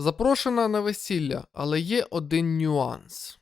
Запрошена на весілля, але є один нюанс.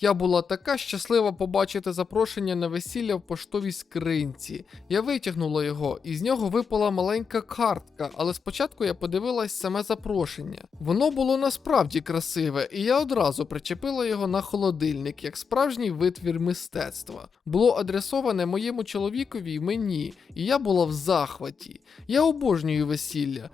Я була така щаслива побачити запрошення на весілля в поштовій скринці. Я витягнула його, і з нього випала маленька картка, але спочатку я подивилась саме запрошення. Воно було насправді красиве, і я одразу причепила його на холодильник, як справжній витвір мистецтва. Було адресоване моєму чоловікові і мені, і я була в захваті. Я обожнюю весілля,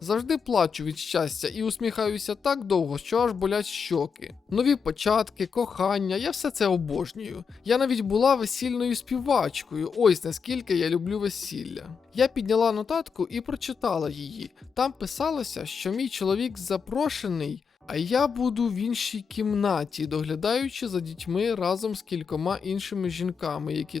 завжди плачу від щастя і усміхаюся так довго, що аж болять щоки. Нові початки, кохання, я все це обожнюю. Я навіть була весільною співачкою. Ось наскільки я люблю весілля. Я підняла нотатку і прочитала її. Там писалося, що мій чоловік запрошений. А я буду в іншій кімнаті, доглядаючи за дітьми разом з кількома іншими жінками, які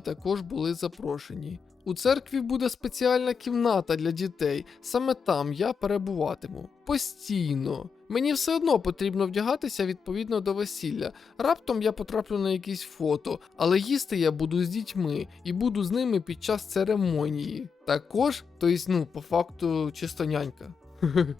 також були запрошені. У церкві буде спеціальна кімната для дітей, саме там я перебуватиму. Постійно. Мені все одно потрібно вдягатися відповідно до весілля. Раптом я потраплю на якісь фото, але їсти я буду з дітьми і буду з ними під час церемонії. Також, тобто, ну, по факту, чисто нянька.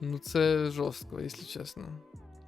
Ну, це жорстко, якщо чесно.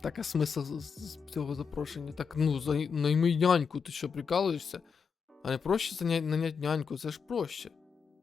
Так, а смисл з, цього запрошення? Так, ну, найми няньку, ти що, прикалуєшся? А не проще нанять няньку, це ж проще.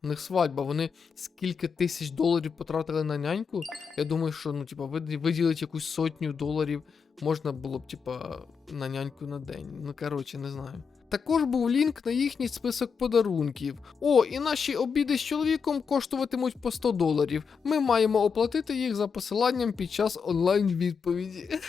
У них свадьба, вони скільки тисяч доларів потратили на няньку. Я думаю, що ну, типа, виділити якусь сотню доларів можна було б, типа, на няньку на день. Ну, коротше, не знаю. Також був лінк на їхній список подарунків. О, і наші обіди з чоловіком коштуватимуть по 100 доларів. Ми маємо оплатити їх за посиланням під час онлайн відповіді.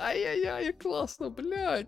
Ай-яй-яй, класно, блядь.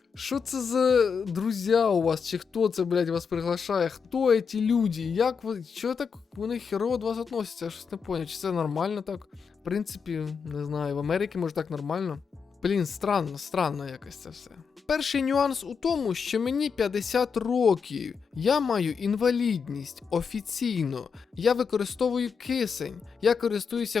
Що це за друзі у вас? Чи хто це, блядь, вас приглашає? Хто ці люди? Як ви. Чого так вони херово до вас относяться? Я щось не поняв. Чи це нормально так? В принципі, не знаю, в Америці може так нормально. Блін, странно, странно якось це все. Перший нюанс у тому, що мені 50 років. Я маю інвалідність офіційно. Я використовую кисень. Я користуюся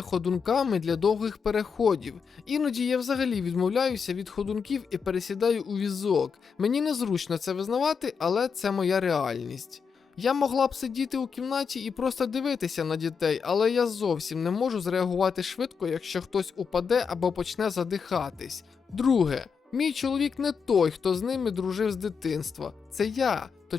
ходунками для довгих переходів. Іноді я взагалі відмовляюся від ходунків і пересідаю у візок. Мені незручно це визнавати, але це моя реальність. Я могла б сидіти у кімнаті і просто дивитися на дітей, але я зовсім не можу зреагувати швидко, якщо хтось упаде або почне задихатись. Друге, мій чоловік не той, хто з ними дружив з дитинства. Це я. То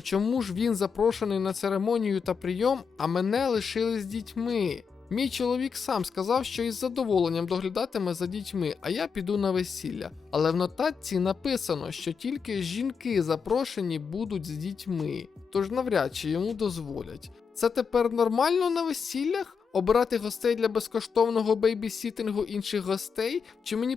чому ж він запрошений на церемонію та прийом, а мене лишили з дітьми? Мій чоловік сам сказав, що із задоволенням доглядатиме за дітьми, а я піду на весілля. Але в нотатці написано, що тільки жінки запрошені будуть з дітьми, тож навряд чи йому дозволять. Це тепер нормально на весіллях? Обирати гостей для безкоштовного бейбісітингу інших гостей, чи мені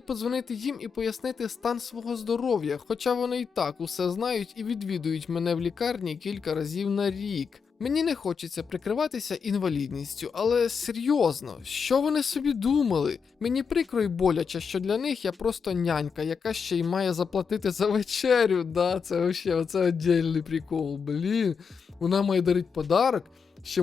подзвонити їм і пояснити стан свого здоров'я, хоча вони і так усе знають і відвідують мене в лікарні кілька разів на рік. Мені не хочеться прикриватися інвалідністю, але серйозно, що вони собі думали? Мені прикро й боляче, що для них я просто нянька, яка ще й має заплатити за вечерю. Да, це вообще оце отдельний прикол. Блін. Вона має дарити подарок, ще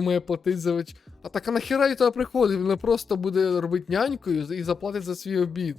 має платити за вечерю. А так а нахіра їй туди приходить? Вона просто буде робити нянькою і заплатить за свій обід.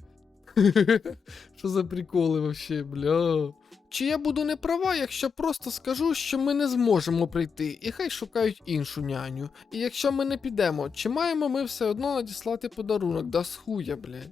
Що за приколи вообще, бля. Чи я буду не права, якщо просто скажу, що ми не зможемо прийти, і хай шукають іншу няню. І якщо ми не підемо, чи маємо ми все одно надіслати подарунок? Да з хуя, блядь.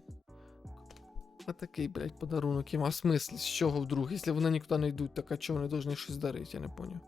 А такий, блядь, подарунок, і а смисл, з чого вдруг, якщо вони нікуди не йдуть, так а чого вони повинні щось дарити, я не поняв.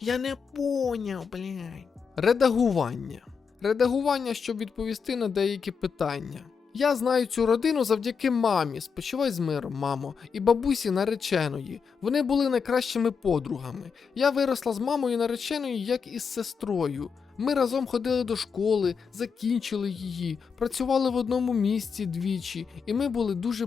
Я не поняв, блядь. Редагування. Редагування, щоб відповісти на деякі питання. Я знаю цю родину завдяки мамі. Спочивай з миром, мамо, і бабусі нареченої. Вони були найкращими подругами. Я виросла з мамою нареченою, як і з сестрою. Ми разом ходили до школи, закінчили її, працювали в одному місці двічі, і ми були дуже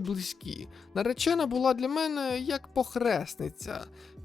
близькі. Наречена була для мене як похресниця.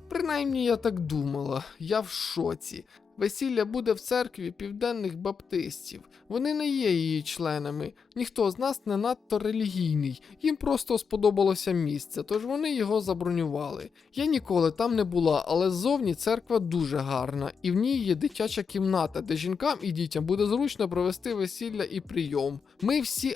Принаймні я так думала, я в шоці. Весілля буде в церкві південних баптистів. Вони не є її членами. Ніхто з нас не надто релігійний. Їм просто сподобалося місце, тож вони його забронювали. Я ніколи там не була, але ззовні церква дуже гарна, і в ній є дитяча кімната, де жінкам і дітям буде зручно провести весілля і прийом. Ми всі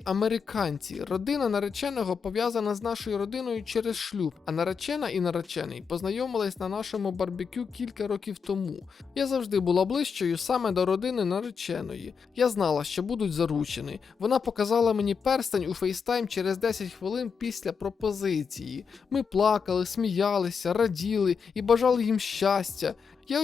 американці. Родина нареченого пов'язана з нашою родиною через шлюб, а наречена і наречений познайомились на нашому барбекю кілька років тому. Я завжди була ближчою саме до родини нареченої. Я знала, що будуть заручені. Вона показала мені перстень у фейстайм через 10 хвилин після пропозиції. Ми плакали, сміялися, раділи і бажали їм щастя. Я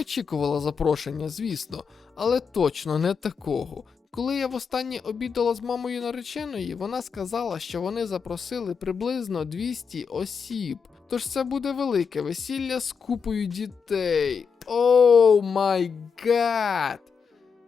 очікувала запрошення, звісно, але точно не такого. Коли я востаннє обідала з мамою нареченої, вона сказала, що вони запросили приблизно 200 осіб. Тож це буде велике весілля з купою дітей. Оу май гад!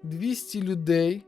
200 людей,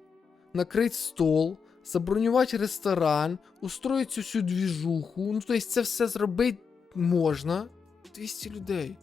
накрить стол, забронювати ресторан, устроїть цю всю двіжуху. Ну, тобто це все зробити можна. 200 людей.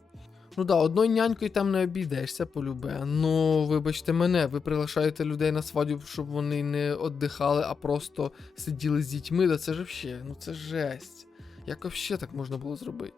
Ну да, одною нянькою там не обійдешся, полюбе. Ну, вибачте мене, ви приглашаєте людей на свадьбу, щоб вони не віддихали, а просто сиділи з дітьми. Да це ж вообще, ну це жесть. Як вообще так можна було зробити?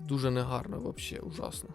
Дуже негарно, взагалі, ужасно.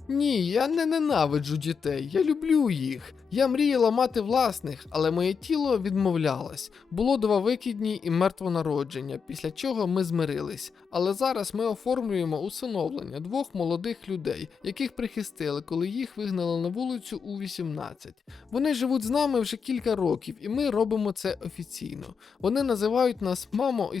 Ні, я не ненавиджу дітей, я люблю їх. Я мріяла мати власних, але моє тіло відмовлялось. Було два викидні і мертвонародження, після чого ми змирились. Але зараз ми оформлюємо усиновлення двох молодих людей, яких прихистили, коли їх вигнали на вулицю у 18. Вони живуть з нами вже кілька років, і ми робимо це офіційно. Вони називають нас мамо і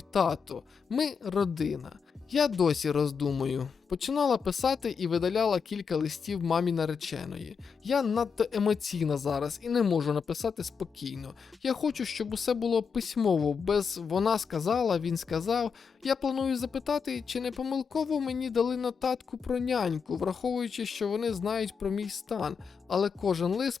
тато. Ми родина. Я досі роздумую. Починала писати і видаляла кілька листів мамі нареченої. Я надто емоційна зараз і не можу написати спокійно. Я хочу, щоб усе було письмово, без вона сказала, він сказав. Я планую запитати, чи не помилково мені дали нотатку про няньку, враховуючи, що вони знають про мій стан. Але кожен лист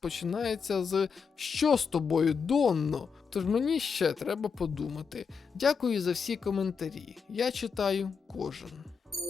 починається з Що з тобою, Донно? Тож мені ще треба подумати. Дякую за всі коментарі. Я читаю кожен.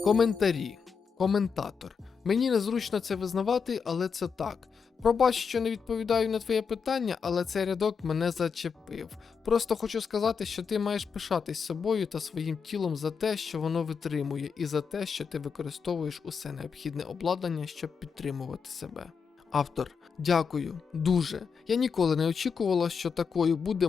Коментарі. Коментатор. Мені незручно це визнавати, але це так. Пробач, що не відповідаю на твоє питання, але цей рядок мене зачепив. Просто хочу сказати, що ти маєш пишатись собою та своїм тілом за те, що воно витримує, і за те, що ти використовуєш усе необхідне обладнання, щоб підтримувати себе. Автор, дякую, дуже. Я ніколи не очікувала, що такою буде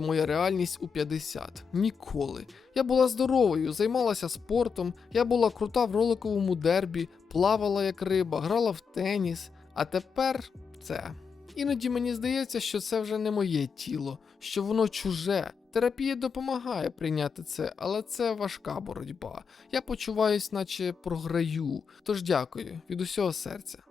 моя реальність у 50. Ніколи. Я була здоровою, займалася спортом, я була крута в роликовому дербі, плавала як риба, грала в теніс. А тепер це. Іноді мені здається, що це вже не моє тіло, що воно чуже. Терапія допомагає прийняти це, але це важка боротьба. Я почуваюсь, наче програю. Тож дякую від усього серця.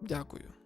Дякую.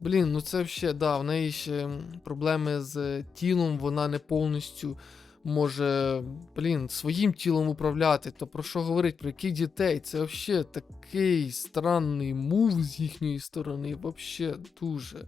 Блін, ну це ще, да, в неї ще проблеми з тілом, вона не повністю може, блін, своїм тілом управляти. То про що говорить, про яких дітей? Це взагалі такий странний мув з їхньої сторони. Взагалі дуже.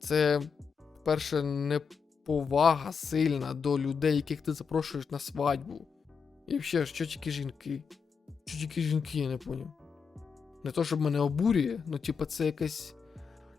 Це, перше, неповага сильна до людей, яких ти запрошуєш на свадьбу. І взагалі, що тільки жінки? Що тільки жінки, я не поняв. Не то, щоб мене обурює, ну, типа, це якась.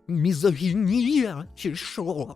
Мізогінія чи що?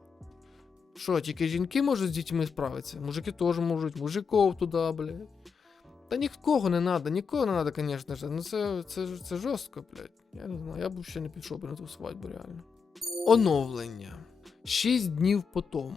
Що, тільки жінки можуть з дітьми справитися? Мужики теж можуть, мужиков туди, блядь. Та нікого не треба, нікого не треба, звісно ж. Ну це, це, це жорстко, блядь. Я не знаю, я б ще не пішов би на ту свадьбу, реально. Оновлення. Шість днів по тому.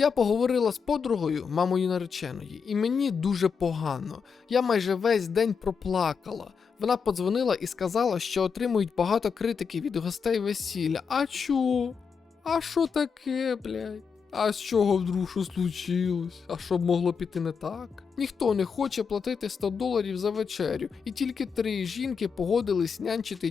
Я поговорила з подругою, мамою нареченої, і мені дуже погано. Я майже весь день проплакала. Вона подзвонила і сказала, що отримують багато критики від гостей весілля. А чо? А що таке, блядь? А з чого вдруг що случилось? А що б могло піти не так? Ніхто не хоче платити 100 доларів за вечерю, і тільки три жінки погодились нянчити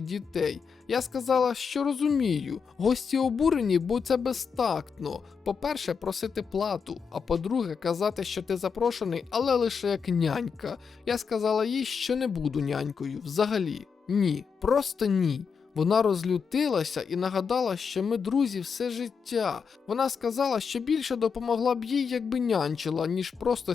дітей. Я сказала, що розумію, гості обурені, бо це безтактно. По-перше, просити плату, а по-друге, казати, що ти запрошений, але лише як нянька. Я сказала їй, що не буду нянькою. Взагалі, ні, просто ні. Вона розлютилася і нагадала, що ми друзі все життя. Вона сказала, що більше допомогла б їй, якби нянчила, ніж просто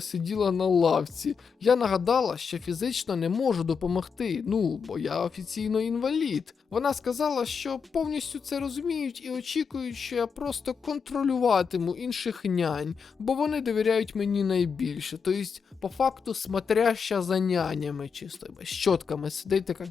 сиділа на лавці. Я нагадала, що фізично не можу допомогти, ну бо я офіційно інвалід. Вона сказала, що повністю це розуміють і очікують, що я просто контролюватиму інших нянь, бо вони довіряють мені найбільше. Тобто, по факту, смотряща за нянями, чисто без щотками сидить така.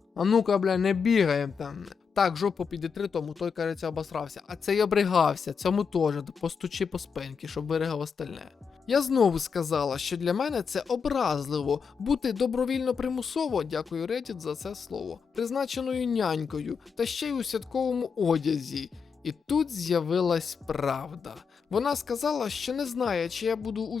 А ну-ка, бля, не бігаємо там. так, жопу підітри, тому той, кажеться, обосрався. А цей обригався, цьому теж, постучи по спинці, щоб виригав остальне. Я знову сказала, що для мене це образливо бути добровільно примусово, дякую Reddit за це слово, призначеною нянькою та ще й у святковому одязі. І тут з'явилась правда. Вона сказала, що не знає, чи я буду у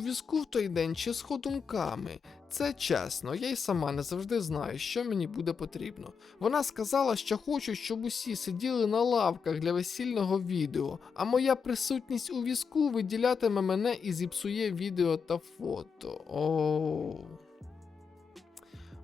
візку в той день, чи з ходунками. Це чесно, я й сама не завжди знаю, що мені буде потрібно. Вона сказала, що хочу, щоб усі сиділи на лавках для весільного відео, а моя присутність у візку виділятиме мене і зіпсує відео та фото. О.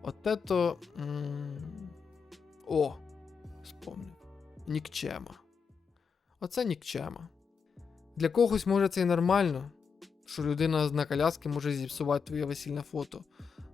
От ето... м, О, спомнив. Нікчема. Оце нікчема. Для когось може це і нормально, що людина на коляски може зіпсувати твоє весільне фото.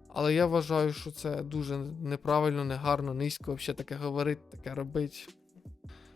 Але я вважаю, що це дуже неправильно, негарно, низько взагалі таке говорити, таке робити.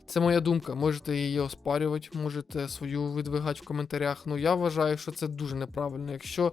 Це моя думка, можете її оспарювати, можете свою видвигати в коментарях. Ну я вважаю, що це дуже неправильно. Якщо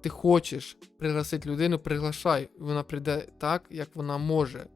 ти хочеш пригласити людину, приглашай, вона прийде так, як вона може.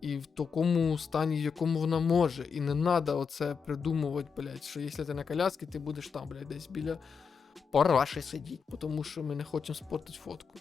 І в такому стані, в якому вона може. І не треба оце придумувати, блядь, що якщо ти на коляскі, ти будеш там, блядь, десь біля параші сидіти, тому що ми не хочемо спортити фотку.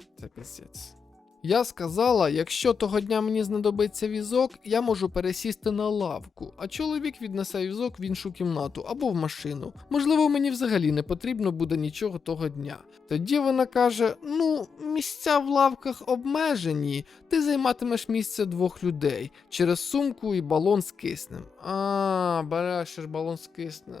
Це писець. Я сказала, якщо того дня мені знадобиться візок, я можу пересісти на лавку, а чоловік віднесе візок в іншу кімнату або в машину. Можливо, мені взагалі не потрібно буде нічого того дня. Тоді вона каже: Ну, місця в лавках обмежені, ти займатимеш місце двох людей через сумку і балон з киснем. А, береш балон з киснем.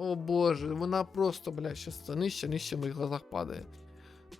О боже, вона просто, блядь, щас це нижче, нижче в моїх глазах падає.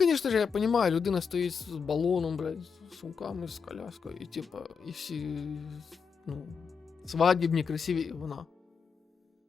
Звісно ж, я розумію, людина стоїть з балоном, блядь, з сумками, з коляскою, і типа, і всі, ну, свадібні, красиві, і вона.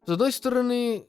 З одної сторони,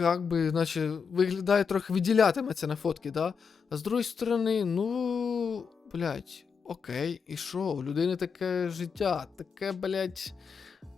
як би, наче, виглядає трохи виділятиметься на фотки, да? А з другої сторони, ну, блядь, окей, і що? У людини таке життя, таке, блядь,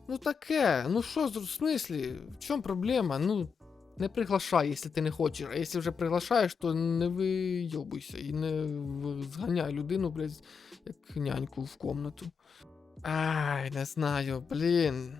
ну таке, ну що, в смислі, в чому проблема? Ну, не приглашай, якщо ти не хочеш. А якщо вже приглашаєш, то не вийобуйся і не зганяй людину, блядь, як няньку в комнату. Ай, не знаю, блін.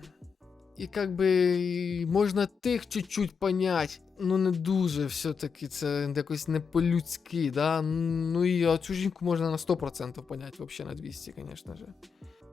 І как би можна тих чуть-чуть понять, ну не дуже все-таки це якось не по-людськи, да? Ну і цю жінку можна на 100% понять, взагалі на 200, звісно же.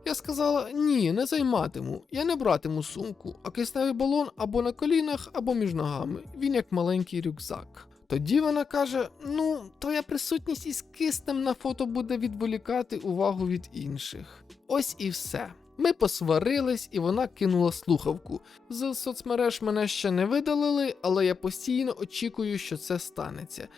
Я сказала: ні, не займатиму. Я не братиму сумку, а кисневий балон або на колінах, або між ногами. Він як маленький рюкзак. Тоді вона каже: Ну, твоя присутність із киснем на фото буде відволікати увагу від інших. Ось і все. Ми посварились, і вона кинула слухавку. З соцмереж мене ще не видалили, але я постійно очікую, що це станеться.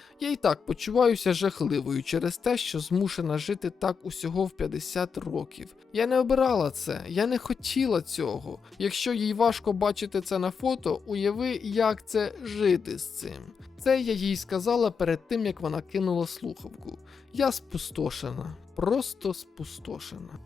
Я і так почуваюся жахливою через те, що змушена жити так усього в 50 років. Я не обирала це, я не хотіла цього. Якщо їй важко бачити це на фото, уяви, як це жити з цим. Це я їй сказала перед тим, як вона кинула слухавку. Я спустошена, просто спустошена.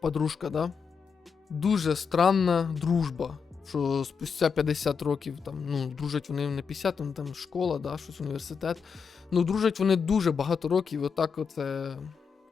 Подружка, да? Дуже странна дружба. Що спустя 50 років там, ну, дружать вони не 50, там, там школа, да, щось університет. Ну, дружать вони дуже багато років, отак оце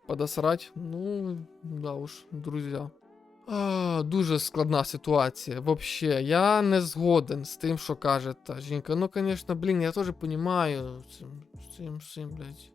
подосрать. Ну, да уж, друзі. А, дуже складна ситуація. Вообще, я не згоден з тим, що каже та жінка. Ну, звісно, блін, я теж розумію, цим, цим, цим, блядь,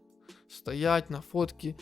стоять на фотки.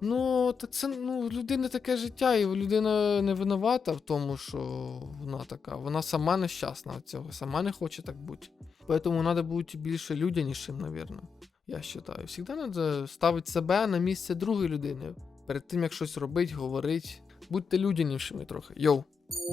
Ну, та це ну, людини таке життя, і людина не винувата в тому, що вона така. Вона сама нещасна від цього, сама не хоче так бути. Поэтому треба бути більше людянішим, навірно. Я вважаю. Всегда треба ставити себе на місце другої людини. Перед тим, як щось робить, говорить. Будьте людянішими трохи. Йоу.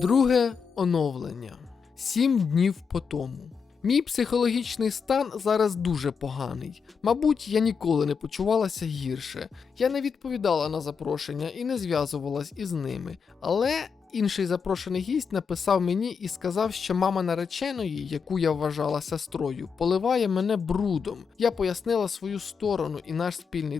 Друге оновлення. Сім днів по тому. Мій психологічний стан зараз дуже поганий. Мабуть, я ніколи не почувалася гірше. Я не відповідала на запрошення і не зв'язувалась із ними. Але інший запрошений гість написав мені і сказав, що мама нареченої, яку я вважала сестрою, поливає мене брудом. Я пояснила свою сторону, і наш спільний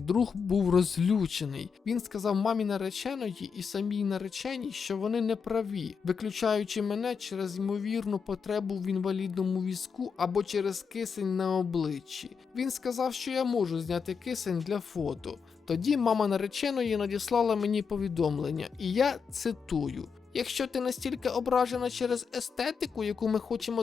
друг був розлючений. Він сказав мамі нареченої і самій нареченій, що вони не праві, виключаючи мене через ймовірну потребу в інвалідному візку або через кисень на обличчі. Він сказав, що я можу зняти кисень для фото. Тоді мама нареченої надіслала мені повідомлення, і я цитую. Якщо ти настільки ображена через естетику, яку ми хочемо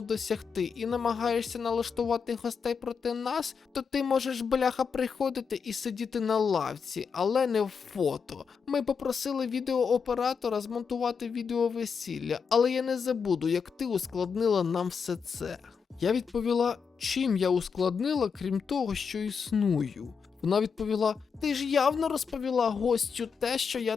досягти, і намагаєшся налаштувати гостей проти нас, то ти можеш бляха приходити і сидіти на лавці, але не в фото. Ми попросили відеооператора змонтувати відео весілля, але я не забуду, як ти ускладнила нам все це. Я відповіла, чим я ускладнила, крім того, що існую. Вона відповіла: Ти ж явно розповіла гостю те, що я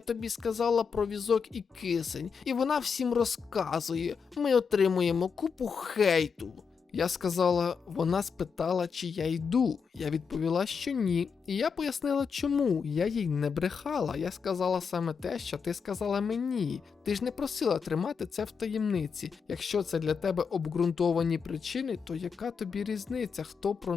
тобі сказала про візок і кисень, і вона всім розказує. Ми отримуємо купу хейту. Я сказала, вона спитала, чи я йду. Я відповіла, що ні. І я пояснила, чому. Я їй не брехала. Я сказала саме те, що ти сказала мені. Ти ж не просила тримати це в таємниці. Якщо це для тебе обґрунтовані причини, то яка тобі різниця, хто про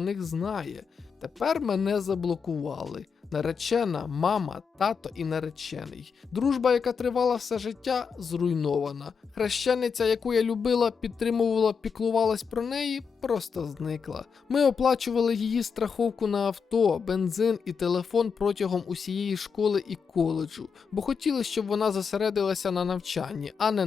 них знає? Тепер мене заблокували. Наречена, мама, тато і наречений. Дружба, яка тривала все життя, зруйнована. Хрещениця, яку я любила, підтримувала, піклувалась про неї, просто зникла. Ми оплачували її страховку на авто, бензин і телефон протягом усієї школи і коледжу, бо хотіли, щоб вона зосередилася на навчанні, а не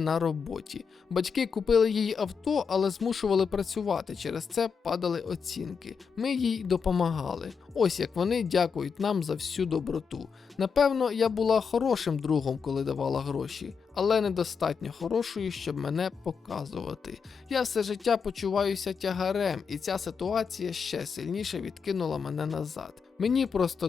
на роботі. Батьки купили їй авто, але змушували працювати. Через це падали оцінки. Ми їй допомагали. Ось як вони дякують нам за всю доброту. Напевно, я була хорошим другом, коли давала гроші, але недостатньо хорошою, щоб мене показувати. Я все життя почуваюся тягарем, і ця ситуація ще сильніше відкинула мене назад. Мені просто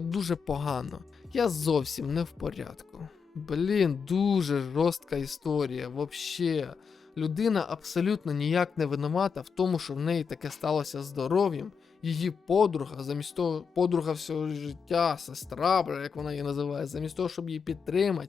дуже погано. Я зовсім не в порядку. Блін, дуже жорстка історія, вообще. Людина абсолютно ніяк не винувата в тому, що в неї таке сталося здоров'ям. Її подруга, замість того, подруга всього життя, сестра, як вона її називає, замість того, щоб її підтримати,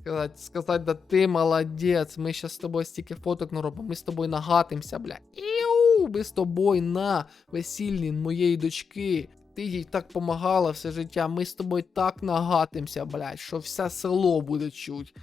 сказати, сказати, да ти молодець, ми ще з тобою стільки фоток наробимо, ми з тобою нагатимося, бля. Іу, ми з тобою на весіллі моєї дочки. Ти їй так помагала все життя, ми з тобою так нагатимося, блядь, що все село буде чуть.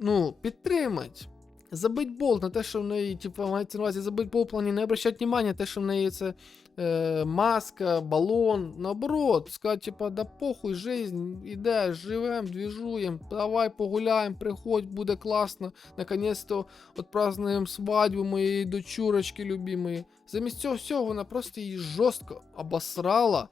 Ну, підтримать. Забить болт на те, що в неї, типу, мається на увазі забить болт в плані не обращати внимання, те, що в неї це е, маска, балон. Наоборот, сказати, типа, да похуй, жизнь, іде, живем, двіжуємо, давай погуляємо, приходь, буде класно. Наконець-то отпразднуємо свадьбу моєї дочурочки любимої. Замість цього всього вона просто її жорстко обосрала,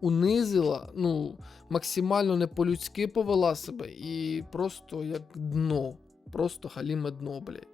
унизила, ну, максимально не по-людськи повела себе і просто як дно. Просто халіме дно, блядь.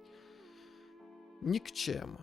Нікчема.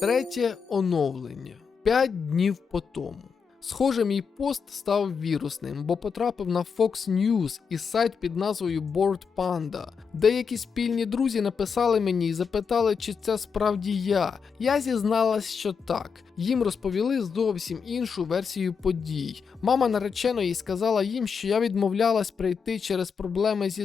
Третє оновлення. 5 днів по тому. Схоже, мій пост став вірусним, бо потрапив на Fox News і сайт під назвою Board Panda. Деякі спільні друзі написали мені і запитали, чи це справді я. Я зізналась, що так. Їм розповіли зовсім іншу версію подій. Мама нареченої сказала їм, що я відмовлялась прийти через проблеми зі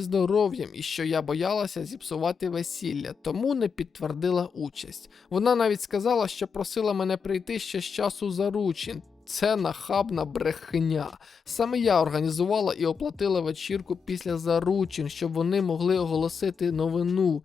здоров'ям і що я боялася зіпсувати весілля, тому не підтвердила участь. Вона навіть сказала, що просила мене прийти ще з часу заручин. Це нахабна брехня. Саме я організувала і оплатила вечірку після заручин, щоб вони могли оголосити новину.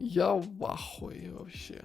Я вахую вообще.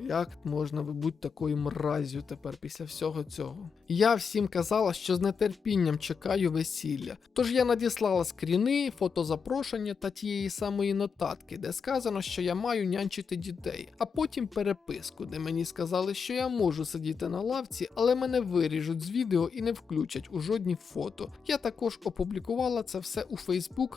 Як можна бути такою мразю тепер після всього цього? Я всім казала, що з нетерпінням чекаю весілля. Тож я надіслала скріни, фотозапрошення та тієї самої нотатки, де сказано, що я маю нянчити дітей, а потім переписку, де мені сказали, що я можу сидіти на лавці, але мене виріжуть з відео і не включать у жодні фото. Я також опублікувала це все у Фейсбук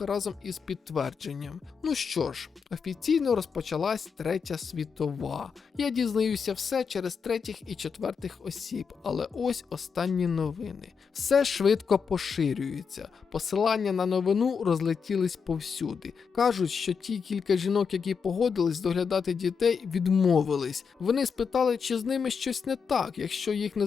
разом із підтвердженням. Ну що ж, офіційно розпочалась третя світова. Я дізнаюся все через третіх і четвертих осіб, але ось останні новини. Все швидко поширюється. Посилання на новину розлетілись повсюди. Кажуть, що ті кілька жінок, які погодились доглядати дітей, відмовились. Вони спитали, чи з ними щось не так, якщо їх не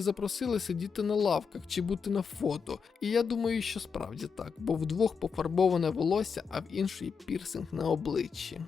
запросили сидіти на лавках чи бути на фото. І я думаю, що справді так, бо вдвох пофарбоване волосся, а в іншої пірсинг на обличчі.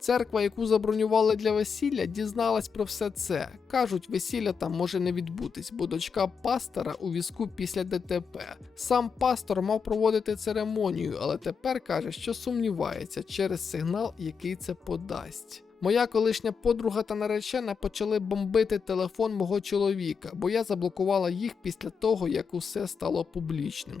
Церква, яку забронювали для весілля, дізналась про все це. Кажуть, весілля там може не відбутись, бо дочка пастора у візку після ДТП. Сам пастор мав проводити церемонію, але тепер каже, що сумнівається через сигнал, який це подасть. Моя колишня подруга та наречена почали бомбити телефон мого чоловіка, бо я заблокувала їх після того, як усе стало публічним.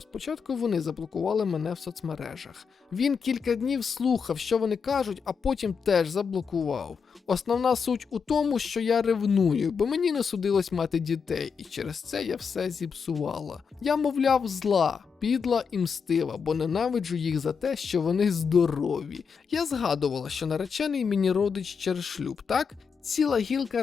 Спочатку вони заблокували мене в соцмережах. Він кілька днів слухав, що вони кажуть, а потім теж заблокував. Основна суть у тому, що я ревную, бо мені не судилось мати дітей, і через це я все зіпсувала. Я, мовляв, зла, підла і мстива, бо ненавиджу їх за те, що вони здорові. Я згадувала, що наречений мені родич через шлюб, так? Ціла гілка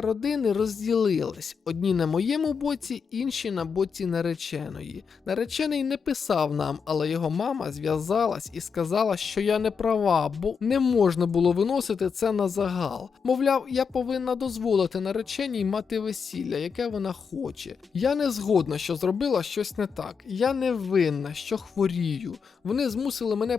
родини розділилась: одні на моєму боці, інші на боці нареченої. Наречений не писав нам, але його мама зв'язалась і сказала, що я не права, бо не можна було виносити це на загал. Мовляв, я повинна дозволити нареченій мати весілля, яке вона хоче. Я не згодна, що зробила щось не так. Я не винна, що хворію. Вони змусили мене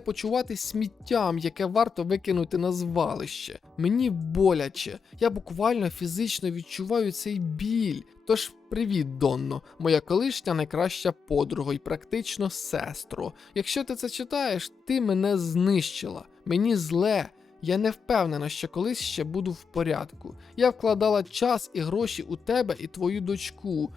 почувати сміттям, яке варто викинути на звалище. Мені боляче. Я буквально фізично відчуваю цей біль. Тож привіт, Донно, моя колишня найкраща подруга і практично сестро. Якщо ти це читаєш, ти мене знищила. Мені зле. Я не впевнена, що колись ще буду в порядку. Я вкладала час і гроші у тебе і твою дочку.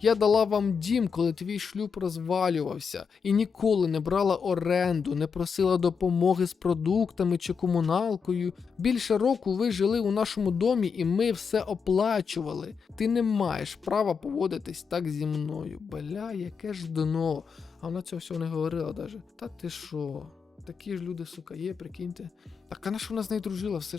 Я дала вам дім, коли твій шлюб розвалювався, і ніколи не брала оренду, не просила допомоги з продуктами чи комуналкою. Більше року ви жили у нашому домі, і ми все оплачували. Ти не маєш права поводитись так зі мною. Бля, яке ж дно. А вона цього всього не говорила даже. Та ти що? Такі ж люди, сука, є, прикиньте. Так а на що вона з нею дружила все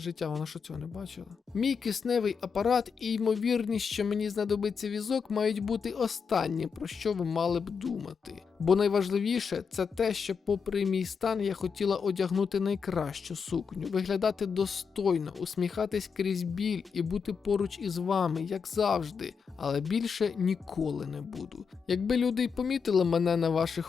життя, вона що цього не бачила? Мій кисневий апарат і ймовірність, що мені знадобиться візок, мають бути останні, про що ви мали б думати. Бо найважливіше це те, що, попри мій стан, я хотіла одягнути найкращу сукню, виглядати достойно, усміхатись крізь біль і бути поруч із вами, як завжди. Але більше ніколи не буду. Якби люди й помітили мене на ваших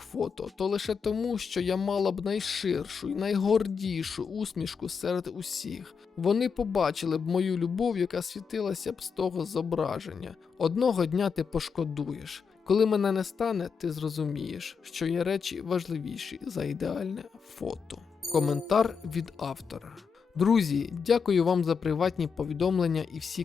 фото, то лише тому, що я мала б найширшу і найгордішу усмішку серед усіх. Вони побачили б мою любов, яка світилася б з того зображення. Одного дня ти пошкодуєш. Коли мене не стане, ти зрозумієш, що є речі важливіші за ідеальне фото. Коментар від автора. Друзі, дякую вам за приватні повідомлення і всі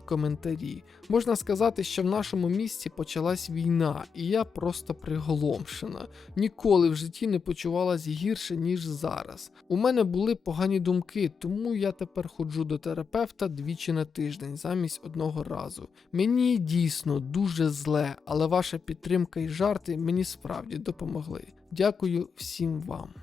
коментарі. Можна сказати, що в нашому місті почалась війна, і я просто приголомшена. Ніколи в житті не почувалась гірше, ніж зараз. У мене були погані думки, тому я тепер ходжу до терапевта двічі на тиждень замість одного разу. Мені дійсно дуже зле, але ваша підтримка і жарти мені справді допомогли. Дякую всім вам.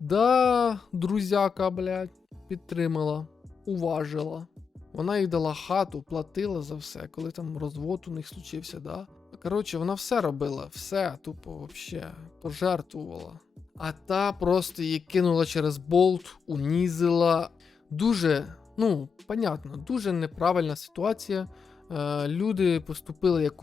Да, друзяка, блядь, підтримала, уважила. Вона їй дала хату, платила за все, коли там розвод у них случився, да. Коротше, вона все робила, все, тупо вообще, пожертвувала. А та просто її кинула через болт, унізила. Дуже, ну, понятно, дуже неправильна ситуація. Е, люди поступили як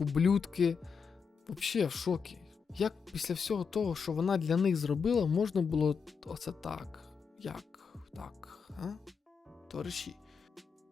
ублюдки. Вообще в шокі. Як після всього того, що вона для них зробила, можна було оце так? Як так? А? Товариші.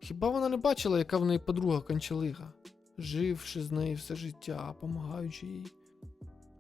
Хіба вона не бачила, яка в неї подруга кончалига? Живши з нею все життя, помагаючи їй.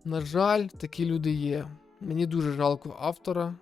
На жаль, такі люди є. Мені дуже жалко автора.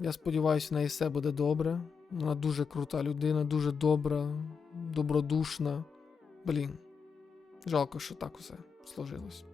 Я сподіваюся, в неї все буде добре. Вона дуже крута людина, дуже добра, добродушна. Блін. Жалко, що так усе сложилось.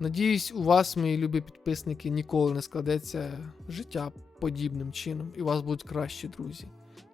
Надіюсь, у вас, мої любі підписники, ніколи не складеться життя подібним чином, і у вас будуть кращі друзі.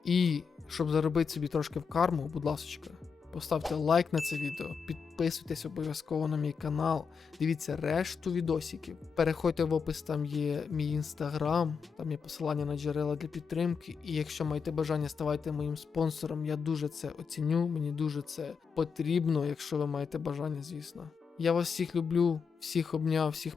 І щоб заробити собі трошки в карму, будь ласка, поставте лайк на це відео, підписуйтесь обов'язково на мій канал, дивіться решту відосиків. Переходьте в опис, там є мій інстаграм, там є посилання на джерела для підтримки. І якщо маєте бажання, ставайте моїм спонсором. Я дуже це оціню, мені дуже це потрібно, якщо ви маєте бажання, звісно. Я вас всіх люблю, всіх обняв, всіх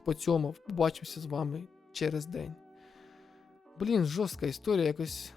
поцьомав. Побачимося з вами через день. Блін, жорстка історія якось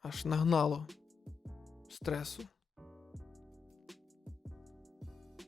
аж нагнало стресу.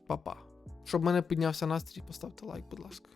Па-па. Щоб мене піднявся настрій, поставте лайк, будь ласка.